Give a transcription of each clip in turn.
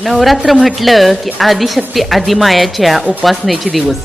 नवरात्र म्हटलं की आदिशक्ती आदिमायाच्या उपासनेचे दिवस.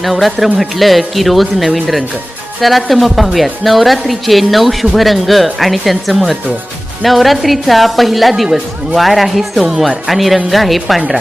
नवरात्र म्हटलं की रोज नवीन रंग. चला तर मग पाहूयात. नवरात्रीचे नऊ शुभ रंग आणि त्यांचं महत्त्व. नवरात्रीचा पहिला दिवस. वार आहे सोमवार आणि रंग आहे पांढरा.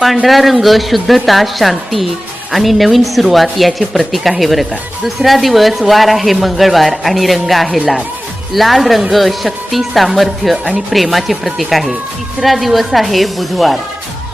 पांढरा रंग शुद्धता शांती आणि नवीन सुरुवात याचे प्रतीक आहे बरं का. दुसरा दिवस वार आहे मंगळवार आणि रंग आहे लाल. लाल रंग शक्ती सामर्थ्य आणि प्रेमाचे प्रतीक आहे. तिसरा दिवस आहे बुधवार.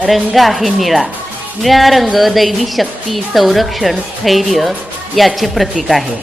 रंग आहे निळा. निळा रंग दैवी शक्ती संरक्षण स्थैर्य याचे प्रतीक आहे.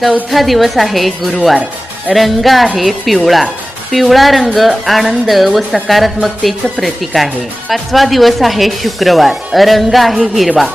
चौथा दिवस आहे गुरुवार. रंग आहे पिवळा. पिवळा रंग आनंद व सकारात्मकतेचं प्रतीक आहे. पाचवा दिवस आहे शुक्रवार. रंग आहे हिरवा.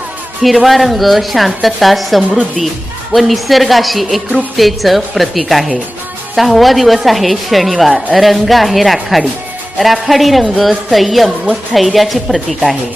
हिरवा रंग शांतता समृद्धी व निसर्गाशी एकरूपतेचं प्रतीक आहे. सहावा दिवस आहे शनिवार. रंग आहे राखाडी. राखाडी रंग संयम व स्थैर्याचे प्रतीक आहे.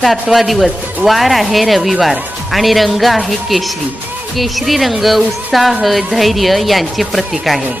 सातवा दिवस वार आहे रविवार आणि रंग आहे केशरी. केशरी रंग उत्साह धैर्य यांचे प्रतीक आहे.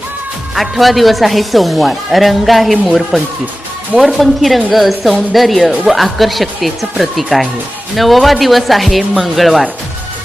आठवा दिवस आहे सोमवार रंग आहे मोरपंखी. मोरपंखी रंग सौंदर्य व आकर्षकतेचं प्रतीक आहे. नववा दिवस आहे मंगळवार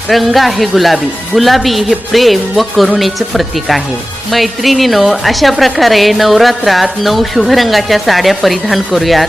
रंग आहे गुलाबी. गुलाबी हे प्रेम व करुणेचं प्रतीक आहे. मैत्रिणीनो अशा प्रकारे नवरात्रात नऊ शुभ रंगाच्या साड्या परिधान करूयात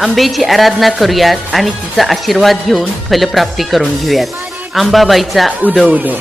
आंबेची आराधना करूयात आणि तिचा आशीर्वाद घेऊन फलप्राप्ती करून घेऊयात. आंबाबाईचा उदो उदो.